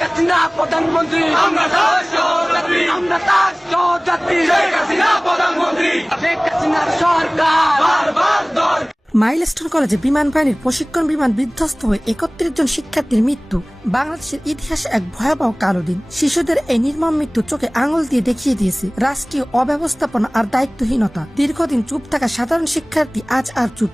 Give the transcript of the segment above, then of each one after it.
হাসিনা প্রধানমন্ত্রী। আমরা তার সহযাত্রী। আমরা তার সহযাত্রী। শেখ হাসিনা প্রধানমন্ত্রী। শেখ হাসিনার সরকার। বারবার দর মাইলস্টোন কলেজে বিমান বাহিনীর প্রশিক্ষণ বিমান বিধ্বস্ত হয়ে একত্রিশ জন শিক্ষার্থীর মৃত্যু। বাংলাদেশের ইতিহাসে এক ভয়াবহ কালো দিন। শিশুদের এই নির্মম মৃত্যু চোখে আঙুল দিয়ে দেখিয়ে দিয়েছে রাষ্ট্রীয় অব্যবস্থাপনা আর দায়িত্বহীনতা। দীর্ঘদিন চুপ থাকা সাধারণ শিক্ষার্থী আজ আর চুপ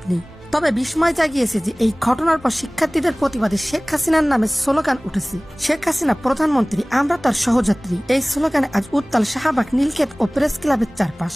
নেই। তবে বিস্ময় জাগিয়েছে যে এই ঘটনার পর শিক্ষার্থীদের প্রতিবাদে শেখ হাসিনার নামে স্লোগান উঠেছে। শেখ হাসিনা প্রধানমন্ত্রী, আমরা তার সহযাত্রী। এই স্লোগানে আজ উত্তাল শাহবাগ, নীলক্ষেত ও প্রেস ক্লাবের চারপাশ।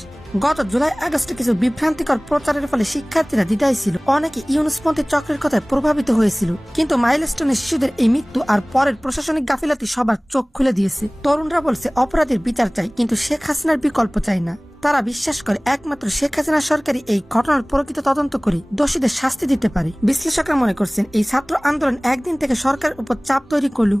গত জুলাই আগস্টে কিছু বিভ্রান্তিকর প্রচারের ফলে শিক্ষার্থীরা দ্বিধায় ছিল। অনেকে ইউনুসপন্থী চক্রের কথায় প্রভাবিত হয়েছিল। কিন্তু মাইলস্টোনে শিশুদের এই মৃত্যু আর পরের প্রশাসনিক গাফিলাতি সবার চোখ খুলে দিয়েছে। তরুণরা বলছে, অপরাধীর বিচার চাই, কিন্তু শেখ হাসিনার বিকল্প চাই না। তারা বিশ্বাস করে একমাত্র শেখ হাসিনা সরকারই এই ঘটনার প্রকৃত তদন্ত করে দোষীদের শাস্তি দিতে পারে। বিশ্লেষকরা মনে করছেন এই ছাত্র আন্দোলন একদিন থেকে সরকারের উপর চাপ তৈরি করলেও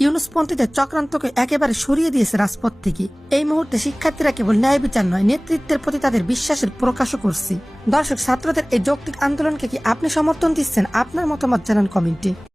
ইউনুসপন্থীদের চক্রান্তকে একেবারে সরিয়ে দিয়েছে রাজপথ থেকে। এই মুহূর্তে শিক্ষার্থীরা কেবল ন্যায় বিচার নয়, নেতৃত্বের প্রতি তাদের বিশ্বাসের প্রকাশও করছে। দর্শক, ছাত্রদের এই যৌক্তিক আন্দোলনকে কি আপনি সমর্থন দিচ্ছেন? আপনার মতামত জানান কমেন্টে।